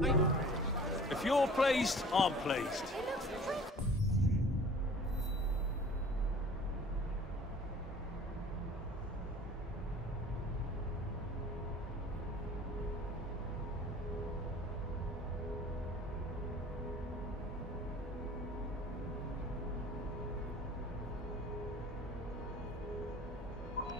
If you're pleased, I'm pleased.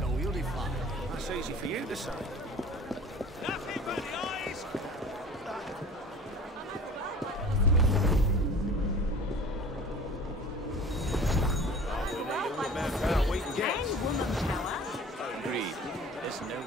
No, you'll be fine. That's easy for you to say.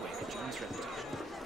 There's no way that John's reputation.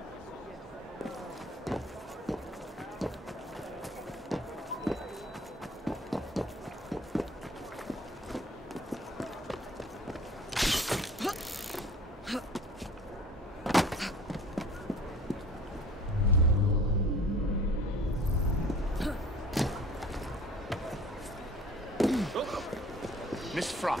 Miss Frye,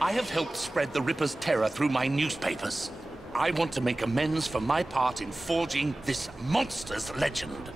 I have helped spread the Ripper's terror through my newspapers. I want to make amends for my part in forging this monster's legend.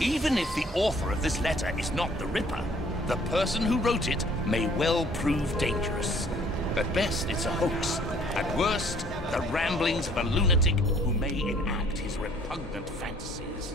Even if the author of this letter is not the Ripper, the person who wrote it may well prove dangerous. At best, it's a hoax. At worst, the ramblings of a lunatic who may enact his repugnant fantasies.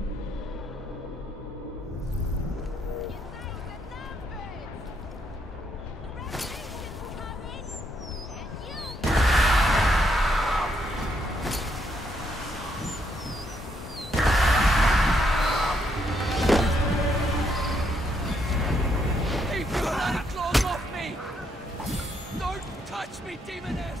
Demoness!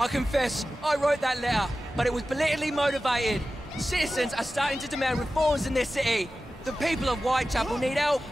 I confess, I wrote that letter, but it was politically motivated. Citizens are starting to demand reforms in this city. The people of Whitechapel need help,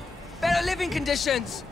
better living conditions.